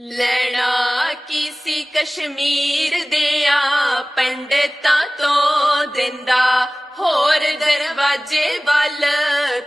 ਲੈਣਾ ਕਿਸੇ ਕਸ਼ਮੀਰ ਦਿਆਂ ਪੰਡਤਾਂ ਤੋਂ ਦਿੰਦਾ ਹੋਰ ਦਰਵਾਜੇ ਵੱਲ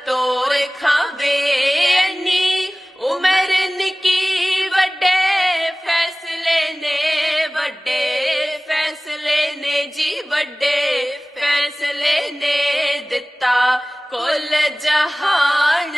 ਤੋਰ ਖਾਵੇ ਨੀ। ਉਮਰ ਨਿੱਕੀ ਵੱਡੇ ਫੈਸਲੇ ਨੇ, ਵੱਡੇ ਫੈਸਲੇ ਨੇ ਜੀ, ਵੱਡੇ ਫੈਸਲੇ ਨੇ ਦਿੱਤਾ ਕੁੱਲ ਜਹਾਨ।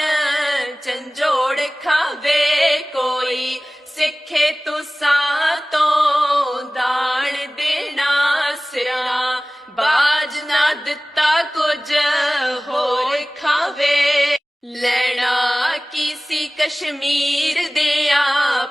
ਸਿੱਖੇ ਤੁਸਾਂ ਤੋਂ ਦਾਣ ਦੇਣਾ ਸਿਰਾਂ। ਬਾਜ ਨਾ ਦਿੱਤਾ ਕੁਝ ਹੋਰ ਖਾਵੇ। ਲੈਣਾ ਕਿਸੀ ਕਸ਼ਮੀਰ ਦਿਆ,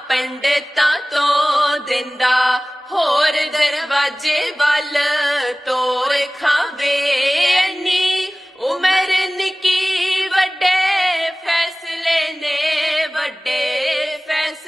ਪੰਡਤਾਂ ਤੋਂ ਦਿੰਦਾ ਹੋਰ ਦਰਵਾਜੇ ਵੱਲ।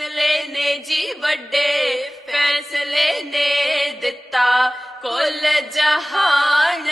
ਫੈਸਲੇ ਨੇ ਜੀ ਵੱਡੇ, ਫੈਸਲੇ ਨੇ ਦਿੱਤਾ। ਕੁੱਲ ਜਹਾਨ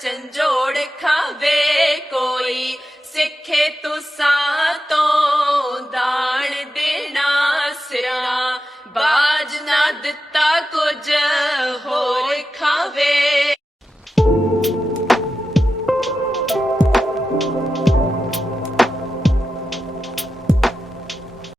ਚੰਜੋੜ ਖਾਵੇ ਕੋਈ। ਸਿੱਖੇ ਤੁਸਾਂ ਤੋਂ ਦਾਣ ਦੇਣਾ ਸਿਰਾਂ। ਬਾਜ ਨਾ ਦਿੱਤਾ ਕੁਝ ਹੋ